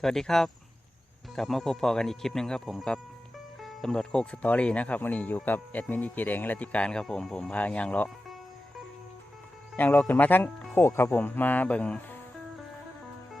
สวัสดีครับ กลับมาพบพอกันอีกคลิปหนึ่งครับผมครับตำรวจโคกสตอรี่นะครับวันนี้อยู่กับแอดมินอีกีแดงรัติการครับผมผมพายางเลาะยางเลาะขึ้นมาทั้งโคกครับผมมาเบิ่ง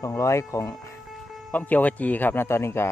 สองร้อยของความเกียวขจีครับนะตอนนี้ก็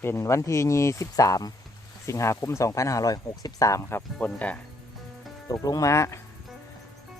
เป็นวันที่ยี่สิบสามสิงหาคมสองพันห้าร้อยหกสิบสามครับฝนก็ตกลงมา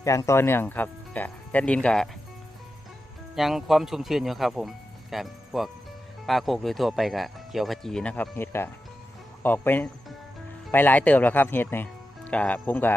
อย่างต่อเนื่องครับกะแผ่นดินกะ ยังความชุ่มชื้นอยู่ครับ ผมกับพวกปลาโคกโดยทั่วไปกับเขียวขจีนะครับเห็ดกะออกไปไปหลายเติบแล้วครับเห็ดเนี่ยกะผมกะ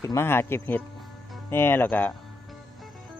ขึ้นมาหาเก็บเห็ดแน่แล้วก็บ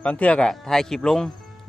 บางเทือกะถ่ายคลิปลง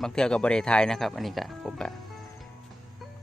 บางเทือกับบริถ่ายนะครับ อันนี้กะผมกะ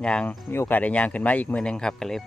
ยางมีโอกาสได้ยางขึ้นมาอีกมือหนึงครับก็เลย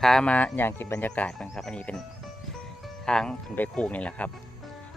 พามายางเก็บบรรยากาศกันครับ อันนี้เป็นทางขึ้นไปโคกนี่แหละครับ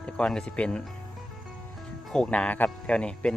แต่ก่อนก็จะเป็นโคกหนาครับแถวนี้เป็น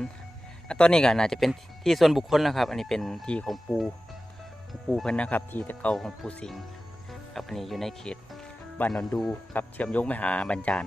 ตอนนี้ก็น่าจะเป็นที่ส่วนบุคคลนะครับ อันนี้เป็นที่ของปูปูเพิ่นนะครับ ที่ต่เกาของปูสิงห์ครับอันนี้อยู่ในเขตบ้านนนดูครับเชื่อมโยงไปหาบรรจาร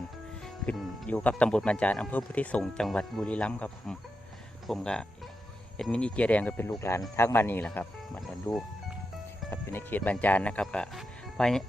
ขึ้นอยู่กับตำบลบรรจารอำเภอพุทธิสงฆ์จังหวัดบุรีรัมย์ครับผมผมก็เอ็ดมินอีเกียแดงก็เป็นลูกหลานทางบ้านนี้แหละครับบ้านนนดูครับอยู่ในเขตบรรจารนะครับก็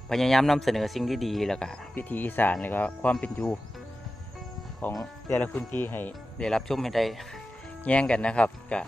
พยายามนำเสนอสิ่งที่ดีแล้วก็วิถีอีสานแล้วก็ความเป็นอยู่ของแต่ละพื้นที่ให้ได้รับชมให้ได้ แย่งกันนะครับกะ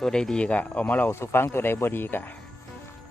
ตัวใดดีก็เอามาเราสู่ฟังตัวใดบ่ดีก็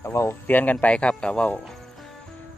ก็เว้าเตือนกันไปครับก็เว้า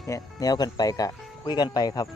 เนี่ยแนวกันไปก็คุยกันไปครับ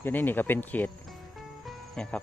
อยู่ในนี่ก็เป็นเขตเนี่ยครับ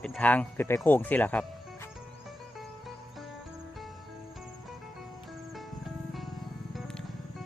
เป็นทางขึ้นไปโค้งสิแหละครับ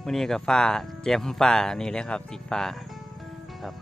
วันนี้ก็ฟ้าแจมฟ้านี่เลยครับสีฟ้าครับ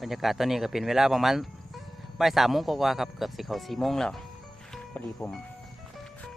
บรรยากาศตอนนี้ก็เป็นเวลาประมาณ บ่ายสามโมงกว่าครับ เกือบสิเขาสี่โมงแล้วพอดีผม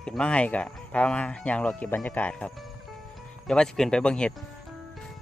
ขึ้นมาให้กะพามายางรอเก็บบรรยากาศครับ เดี๋ยวว่าจะขึ้นไปเบิ่งเห็ด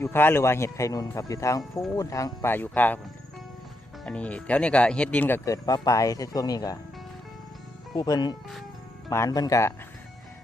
ยูคาหรือว่าเห็ดไข่นุนครับ อยู่ทางพูนทางป่ายูคาอันนี้แถวนี้ก็เห็ดดินก็เกิดป้าปลายในช่วงนี้ก็ผู้เพิ่นหมานเพิ่นกะ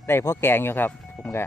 ได้พ่อแกงอยู่ครับ ผมกะ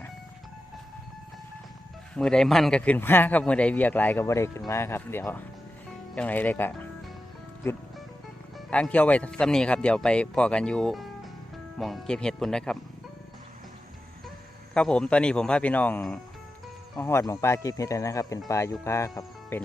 มือใดมันก็ขึ้นมาครับมือใดเวียกลายก็บ่ได้ขึ้นมาครับ เดี๋ยวจังไรได้กะ ทางเที่ยวไปซ้ำนี้ครับ เดี๋ยวไปพอกันอยู่หมองเก็บเห็ดปุ่นนะครับ ครับผมตอนนี้ผมพาพี่น้องมาหอดหมองปลาเก็บเห็ดแล้วนะครับ เป็นปลายูคาครับเป็น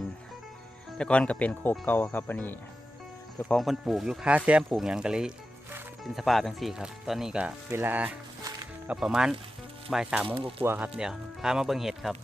แต่ก่อนก็เป็นโคกเก่าครับวันนี้เจ้าของคนปลูกยูคาแซมปลูกอย่างกะลยเป็นสภาพอย่างสี่ครับ ตอนนี้ก็เวลาก็ประมาณบ่ายสามโมงกว่าๆครับเดี๋ยวพามาเบิ่งเห็ดครับ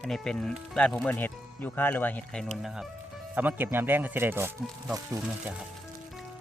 อันนี้เป็นด้านผมเอินเห็ดยูคาหรือว่าเห็ดไข่นุนนะครับเอามาเก็บยามแรงก็สิได้ดอกดอกจูมนี่จ้ะครับ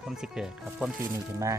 พ่มสิเกิดครับพ่มสีนี่ขึ้นมา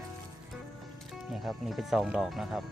นี่ครับนี่เป็นสองดอกนะครับ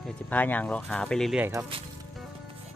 เดี๋ยวจะพายางเราหาไปเรื่อยๆครับ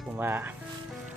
ผมว่า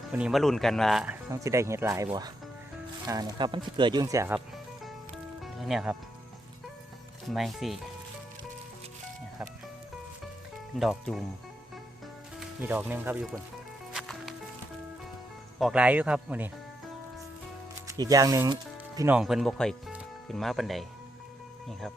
วันนี้มาลุ้นกันว่าต้องจะได้เห็ดหลายบ่อ่าเนี่ยครับมันจะเกิดยุ่งเสียครับเนี่ยครับไหมสิเนี่ยครับ ดอกจูมมีดอกหนึงครับอยู่คนออกหลายอยู่ครับวันนี้ อีกอย่างหนึ่งพี่น้องเพิ่นบ่ค่อยขึ้นมาปันใดนี่ครับ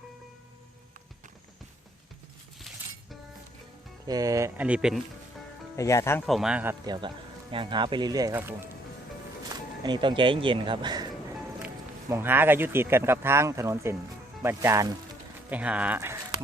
แค่อันนี้เป็นระยะทางเข้ามาครับ เดี๋ยวก็ย่างหาไปเรื่อยๆครับผมอันนี้ต้องใจเย็นๆครับมองหาก็อยุติดกันกับทางถนนเส้นบันจานไปหา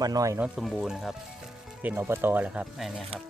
บ้านน้อยโนนสมบูรณ์ครับเป็นอบตแหละครับอันเนี้ยครับ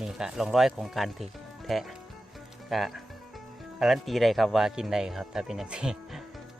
นี่ก็ลองร้อยของการถือแทะก็ การันตีได้ครับว่ากินได้ครับ ถ้าเป็นอย่างนี้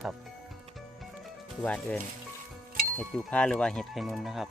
ครับที่บ้านเอิญเห็ดยูคาหรือว่าเห็ดไข่นุนนะครับ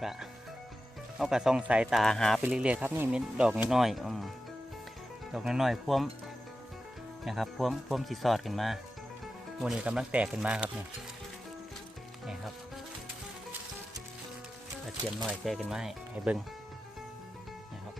ก็เอากระซองสายตาหาไปเรื่อยๆครับนี่ม็ดดอกน้อยๆอืมดอกน้อยๆพ่วมนะครับพ่วมพ่วมสีสอดขึ้นมาโมนี่กำลังแตกขึ้นมาครับเนี่ยนี่ครับกระเทียมหน้อยแตกขึ้นมาให้ให้เบิ้งนะครับ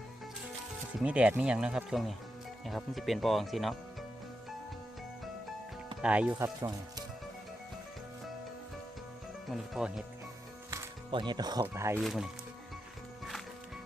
สิมีแดดมีหยังนะครับช่วงนี้ นะครับมันจะเปลี่ยนปองสิเนาะตายอยู่ครับช่วงนี้มันนี้พอเห็ดพอเห็ดออกตายอยู่มันนี้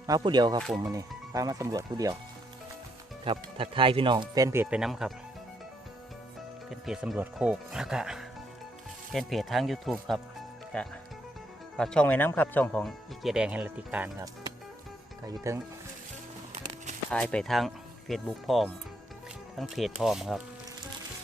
มาผู้เดียวครับผมมันนี้พามาสำรวจผู้เดียว ครับทักทายพี่น้องแฟนเพจไปน้ำครับแฟนเพจสำรวจโคกแล้วก็แฟนเพจทาง YouTube ครับก็ฝากช่องไว้น้ำครับช่องของอีเกียแดงแฮนลติการครับก็อยู่ทั้งทายไปทาง Facebook พร้อม ทั้งเพจพร้อมครับ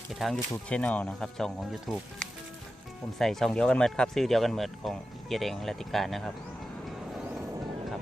เที่ทาง YouTube Channel นะครับช่องของ YouTube ผมใส่ช่องเดียวกันเหมดครับซื้อเดียวกันเหมดของเกียรติเองรัติการนะครับครับ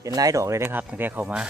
เป็นไล่ดอกเลยนะครับตั้งแต่เข้ามา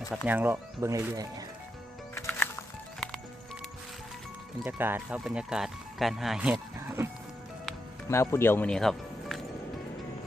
นะครับยางเลาะเบิ่งเรื่อยๆบรรยากาศครับบรรยากาศการหาเห็ดมาผู้เดียวมือนี้ครับ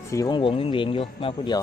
สีวงวงวิ่งเวียงอยู่มาผู้เดียว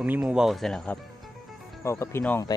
ผมมีมูเบาเสร็จแล้วครับเบากับพี่น้องไป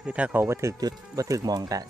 คือถ้าเขาบัถึกจุดบัถึกมองกะ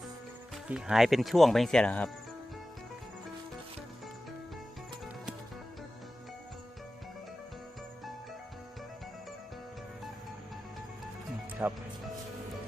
สิหายเป็นช่วงไปเสียแล้วครับครับ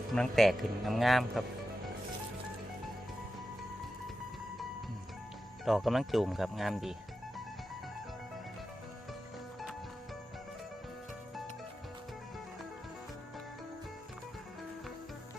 กำลังแตกขึ้นงามๆครับ ดอกกำลังจูมครับงามดี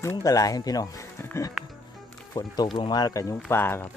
ยุ้งกระหลายให้พี่น้อง ฝนตกลงมาแล้วก็ยุ้งปลาครับ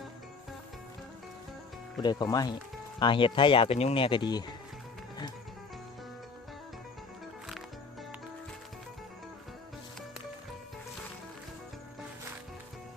ผู้ใดเขามาอาเห็ดถ้าอยากกันยุ้งเนี่ยก็ดี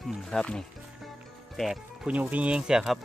อืมครับนี่ แตกผู้ยูพี่เองเสียครับ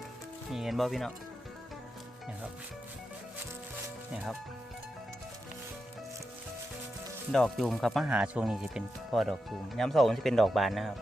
นี่เห็นบ่พี่น้องเนี่ยครับเนี่ยครับ ดอกจูมครับมาหาช่วงนี้จะเป็นพ่อดอกจูมย้ำสองจะเป็นดอกบานนะครับ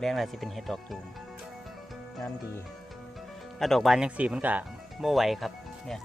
แรงอะไรจะเป็นเห็ดดอกจูมน้ำดีถ้าดอกบานยังสีมันกะโม่ไหวครับ เนี่ย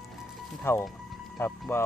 มันเท่าครับเบา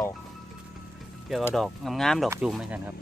เลือกเอาดอกงามๆดอกจูมไม่กันครับ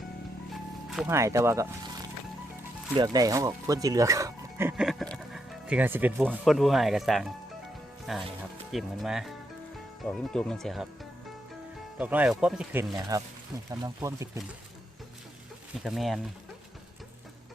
ผู้หายแต่ว่าก็เลือกได้เขาบอกควรจะเลือกครับถึงอาจจะเป็นผู้คนผู้หายกระสัง อ่านี่ครับจิ้มกันมาดอกจิ้มจูมมันเสียครับดอกน้อยกับพ่วมสิขึ้นนะครับนี่กำลังพ่วมสิขึ้นนี่กระแมน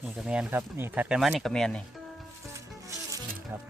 นี่กระแมนครับนี่ถัดกันมานี่กระแมนนี่นี่ครับ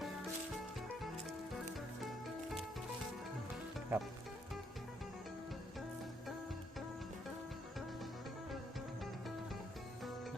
ครับ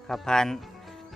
ครับผ่าน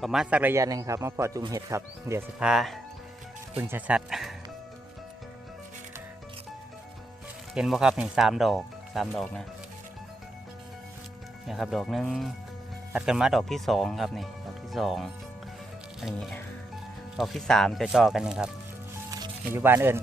ประมาณสักระยะหนึ่งครับมาพอจุ่มเห็ดครับ เดี๋ยวสิพาคุณชัดๆ เห็นบ่ครับนี่สามดอกสามดอกนะเนี่ยครับดอกหนึงตัดกันมาดอกที่สองครับนี่ดอกที่สองอันนี้ดอกที่สามจะจ่อๆกันนี่ครับอยู่บ้านเอิญ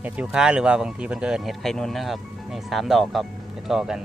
เห็ดยูคาหรือว่าบางทีมันก็เอิญเห็ดไข่นุ่นนะครับนี่สามดอกครับจะจ่อกัน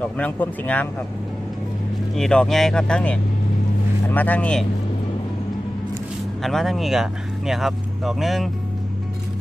ดอกมันต้องพุ่มสีงามครับนี่ดอกใหญ่ครับทั้งนี้หันมาทั้งนี้หันมาทั้งนี้กะเนี่ยครับ ดอกหนึง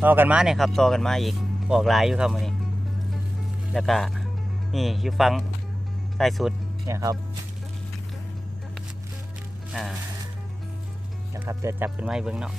ต่อกันมาเนี่ยครับต่อกันมาอีก ออกหลายอยู่ครับวันนี้ แล้วก็นี่อยู่ฟังใต้สุดเนี่ยครับอ่าเดี๋ยวครับเดี๋ยวจับขึ้นไม้เบิ้งเนาะ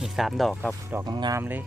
อีกสามดอกครับ ดอกงามๆเลย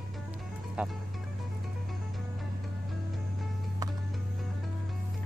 ครับ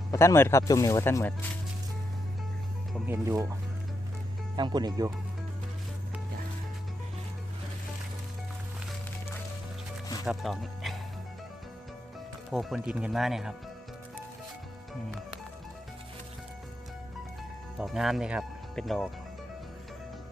ว่าท่านเหมิดครับจุ่มนี่ว่าท่านเหมิดผมเห็นอยู่ตั้งปุ่นอีกอยู่ ครับดอกนี้โผล่พ้นดินกันมาเนี่ยครับดอกงามเลยครับ เป็นดอก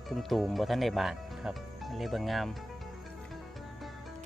ตุ้มตูมๆบท่านในบาทครับเลยเบงงาม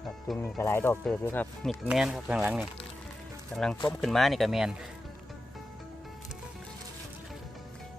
ครับจุ่มมีกระหลายดอกเติบด้วยครับนี่กระแมนครับข้างหลังนี่กำลังก้มขึ้นมานี่กระแมน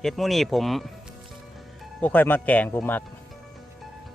เฮ็ดมูนี่ผมบ่ค่อยมาแกงผมมัก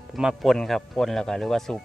ผมมาปนครับปนแล้วก็หรือว่าซุป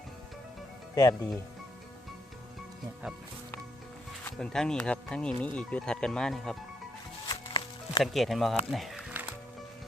แซ่บดี เนี่ยครับเบิ่งทั้งนี้ครับทั้งนี้มีอีกอยู่ถัดกันมานี่ครับ สังเกตเห็นบ่ครับเนี่ย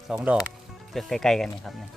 สองดอกเกิดใกล้ๆกันนี่ครับเนี่ย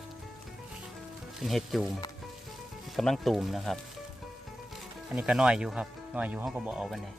เป็นเห็ดจูมกำลังตูมนะครับ อันนี้ก็น้อยอยู่ครับน้อยอยู่ห้องก็บอกเอากันเลย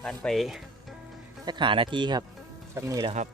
ผ่านไปสักหานาทีครับสักนี้แล้วครับ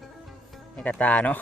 ในกระตาเนาะ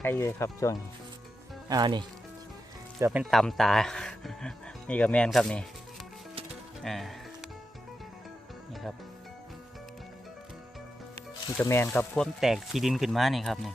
ใครเลยครับช่วงอ่านี่เกือบเป็นตำตา นี่กับแมนครับนี่ อ่านี่ครับนี่กับแมนครับพ่วมแตกขีดินขึ้นมานี่ครับนี่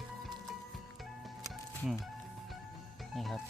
นี่ครับ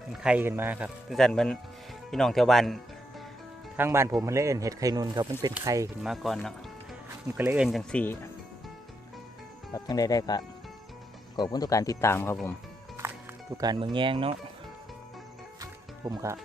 เป็นไข่ขึ้นมาครับจังสันมันพี่น้องแถวบ้านทางบ้านผมมันเลยเอินเห็ดไข่นุนครับมันเป็นไข่ขึ้นมาก่อนเนาะมันก็เลยเอินจังสี่ครับจังได้ได้กะขอบคุณทุกการติดตามครับผมทุกการเมืองแย่งเนาะผมครับ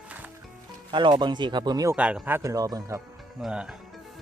ถ้ารอเบิงสิครับเพื่อมีโอกาสกับพาขึ้นรอเบิงครับ เมื่อ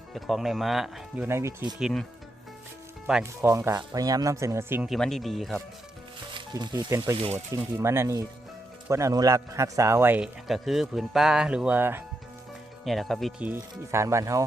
เจ้าของในมาอยู่ในวิธีทินบ้านเจ้าของกะพยายามนำเสนอสิ่งที่มันดีๆครับ สิ่งที่เป็นประโยชน์สิ่งที่มันอันนี้ควรอนุรักษ์รักษาไว้ก็คือผืนป่าหรือว่าเนี่ยแหละครับวิถีอีสานบ้านเฮา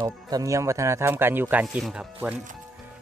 นบธรรมเนียมวัฒนธรรมการอยู่การกินครับ ควร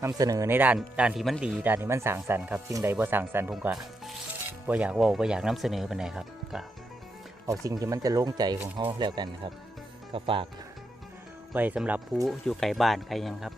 นำเสนอในด้านด้านที่มันดีด้านที่มันสร้างสรรค์ครับสิ่งใดบ่สร้างสรรค์ผมก็บ่อยากว้าบ่อยากนำเสนอไปานครับก็ เอาสิ่งที่มันจะโล่งใจของเฮาแล้วกันครับ ก็ฝากไว้สำหรับผู้อยู่ไกลบ้านไกลยังครับ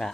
ก็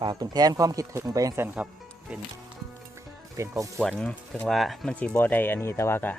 ฝากเป็นแทนความคิดถึงไปยังสันครับเป็นเป็นของขวัญถึงว่ามันสีบอได้อันนี้แต่ว่าก็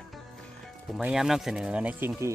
ผมพยายามนำเสนอในสิ่งที่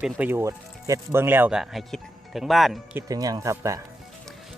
เป็นประโยชน์เสร็จเบิ้องแล้วก็ให้คิดถึงบ้านคิดถึงยังครับก็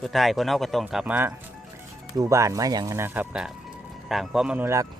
สุดท้ายคนเอาก็ต้องกลับมาอยู่บ้านมาอย่างนั้นนะครับก็ต่างความอนุรักษ์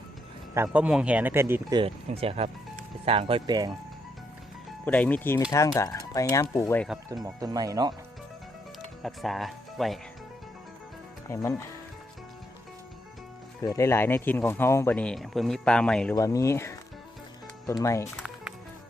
ต่างความห่วงแหนในแผ่นดินเกิดจังเสียครับ ไปสร้างค่อยแปลง ผู้ใดมีทีมีทางก็พยายามปลูกไว้ครับต้นหมอกต้นไม้เนาะรักษาไว้ให้มัน เกิดหลายๆในทินของเขาบัดนี้เพื่อมีปลาใหม่หรือว่ามีต้นไม้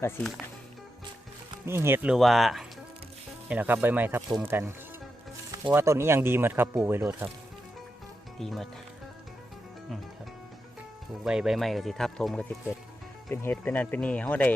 กระสิมีเห็ดหรือว่าเนี่ยนะครับใบไม้ทับถมกันเพราะว่าต้นนี้ยังดีหมดครับปลูกไว้โลดครับ ดีหมดอืมครับปลูกใบใบไม้ก็สิทับถมก็สิเกิด เป็นเห็ดเป็นนั่นเป็นนี่เขาได้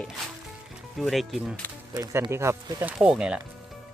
อยู่ได้กินเป็นสันที่ครับคือจังโคกเนี่ยแหละ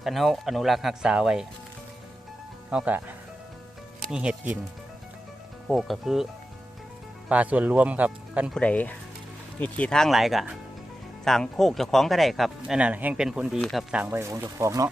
คันเขาอนุรักษ์รักษาไว้เขากะมีเห็ดกิน โคกก็คือปลาส่วนรวมครับกันผู้ใดมีทีทางหลายกะสั่งโคกเจ้าของก็ได้ครับอันนั้นแห่งเป็นผลดีครับสั่งไว้ของเจ้าของเนาะ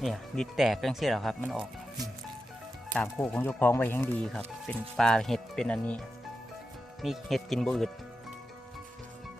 เนี่ยดินแตกจังซี่แหละครับ มันออกอืมสั่งโคกของเจ้าของไว้แห่งดีครับ เป็นปลาเห็ดเป็นอันนี้ มีเห็ดกินบ่อืด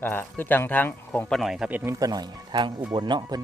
ก็คือจังทางของป้าหน่อยครับเอ็ดมินป้าหน่อยทางอุบลเนาะเพิ่น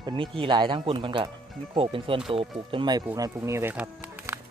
เพิ่นมีที่หลายทั้งปุ่นเพิ่นก็มีโคกเป็นส่วนโตปลูกต้นไม้ปลูกนั่นปลูกนี้ไว้ครับ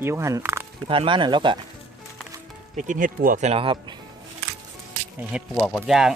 ยิ้วหันที่ผ่านมานั่นแล้วก็ไปกินเห็ดปวกเสร็จแล้วครับเห็ดปวกบักย่าง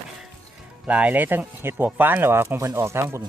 หลายเลยทั้งเห็ดปวกฟ้านหรอวะคงเพิ่นออกทั้งคุณ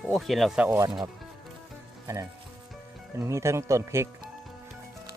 โอ้เขียนเราสะอ่อนครับอันนั้นมันมีทั้งต้นพริก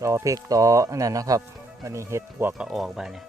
ตอพริกตออันนั้นนะครับอันนี้เห็ดปวกก็ออกไปเนี่ย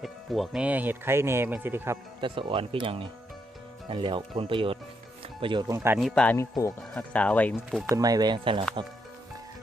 เห็ดปวกเนี่เห็ดไข่เนี่ยเป็นสิครับต่สะอ่อนคืออย่างนี้นั่นแล้วผลประโยชน์ประโยชน์ของการมีปลามีโขกรักษาไว้ปลูกต้นไม้ไว้ย่างนั้นแหละครับ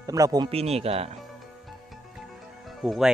สำหรับผมปีนี้ก็ปลูกไว้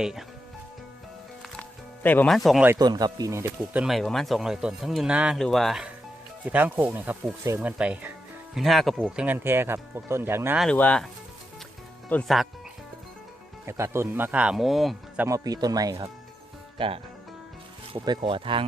ได้ประมาณ200ต้นครับปีนี้ได้ปลูกต้นไม้ประมาณ200ต้นทั้งอยู่หน้าหรือว่าอยู่ทางโคกเนี่ยครับปลูกเสริมกันไปอยู่หน้าก็ปลูกทั้งกันแท้ครับพวกต้นอย่างนาหรือว่าต้นสักแล้วก็ต้นมะข่าโมงสามปีต้นไม้ครับก็ ผมไปขอทาง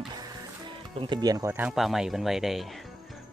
ลงทะเบียนขอทางป่าใหม่กันไว้ได้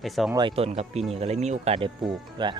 ไป200ต้นครับปีนี้ก็เลยมีโอกาสได้ปลูกก็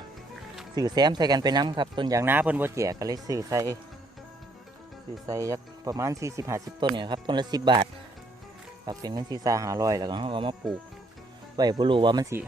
สื่อแซมใส่กันไปน้ำครับต้นยางนาเพิ่นบ่แจกก็เลยสื่อใส่สื่อใส่ยักประมาณ 40 50 ต้นเนี่ยครับต้นละ 10 บาทครับเป็นเงินซีซาหาร้อยแล้วก็เขาก็มาปลูกไว้บ่รู้ว่ามันสิ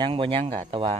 ยังบ่ยังกะแต่ว่า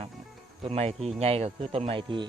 ต้นไม้ที่ใหญ่ก็คือต้นไม้ที่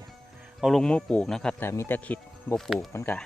เอาลงมือปลูกนะครับ แต่มีแต่คิดบ่ปลูกมันกะ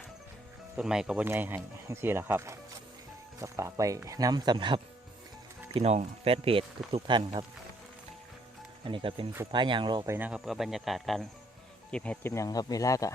ต้นไม้ก็บ่ใหญ่ให้จังซี่ละครับก็ฝากไว้น้ำสำหรับพี่น้องแฟนเพจทุก ๆ ท่านครับ อันนี้ก็เป็นผู้พายางโลไปนะครับ ก็บรรยากาศการเก็บเห็ดเก็บยังครับเวลาก็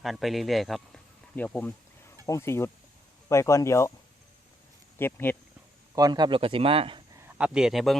ผ่านไปเรื่อยๆครับ เดี๋ยวผมคงสิหยุดไว้ก่อนเดี๋ยวเก็บเห็ดก่อนครับแล้วก็สิมาอัปเดตให้เบิ้ง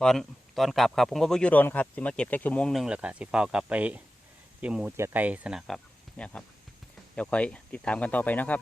ตอนตอนกลับครับผมก็บ่ยู่โดนครับสิมาเก็บจักชั่วโมงหนึ่งแล้วก็สิฟ้ากลับไปเจียหมูเจียไก่สนะครับเนี่ยครับ ดี๋ยวค่อยติดตามกันต่อไปนะครับ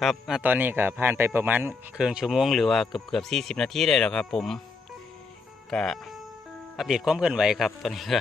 ครับณตอนนี้ก็ผ่านไปประมาณครึ่งชั่วโมงหรือว่าเกือบเกือบสี่สิบนาทีได้แล้วครับ ผมก็อัปเดตความเคลื่อนไหวครับ ตอนนี้ก็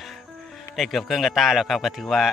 ได้เกือบเครื่องกระต้าแล้วครับ ก็ถือว่า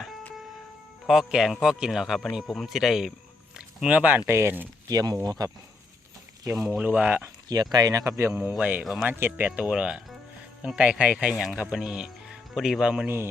พ่อแกงพ่อกินแล้วครับวันนี้ผมจะได้เมื่อบ้านเป็นเกียร์หมูครับ เกียร์หมูหรือว่าเกียร์ไก่นะครับเลี้ยงหมูไว้ประมาณเจ็ดแปดตัวแล้วอะทั้งไก่ไข่ไข่หยังครับวันนี้พอดีว่ามื้อนี้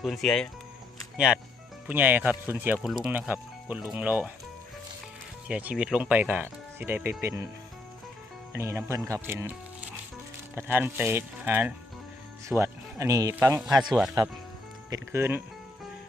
สูญเสียญาติ ผู้ใหญ่ครับสูญเสียคุณลุงนะครับ คุณลุงเราเสียชีวิตลงไปก็สิได้ไปเป็นอันนี้น้ำเพลินครับเป็นประท่านไปหาสวด อันนี้ฟังพาสวดครับ เป็นคืน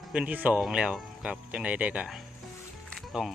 คืนที่สองแล้วครับจังใดเด็กอะต้อง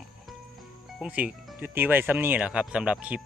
คงสิจุติไว้ซ้ำนี่แหละครับสำหรับคลิป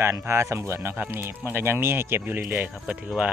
การพาสำรวจนะครับนี่มันก็ยังมีให้เก็บอยู่เรื่อยๆครับก็ถือว่า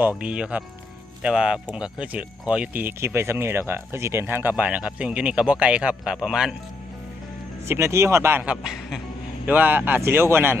ออกดีอยู่ครับ แต่ว่าผมก็คือสิขอยุติคลิปไว้สำนี้แล้วก็คือสิเดินทางกลับบ้านนะครับ ซึ่งอยู่นี่ก็บ่ไกลครับก็ประมาณ 10 นาทีฮอดบ้านครับ หรือว่าอาจสิเร็วกว่านั้น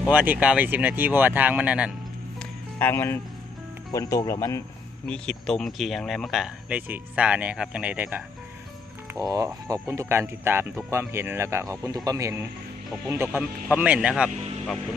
เพราะว่าที่กาไป10 นาทีเพราะว่าทางมันนั่นนั่นทางมันฝนตกแล้วมันมีขีดตมขีดอย่างไรมันก็เลยสิซาเนี่ยครับจังใดได้ก็ขอขอบคุณทุกการติดตามทุกความเห็นแล้วก็ขอบคุณทุกความเห็นขอบคุณทุกคอมคอมเมนต์นะครับขอบคุณ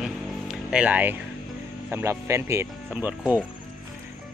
หลายๆสำหรับแฟนเพจสำรวจโคก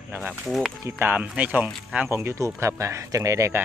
แล้วก็ผู้ติดตามในช่องทางของ YouTube ครับก็จังใดได้ก็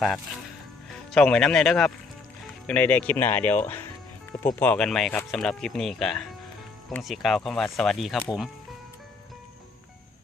ฝากช่องไว้น้ำในนะครับจังใดได้คลิปหน้าเดี๋ยวพบพอกันใหม่ครับสำหรับคลิปนี้ก็คงสีกาวคำว่าสวัสดีครับผม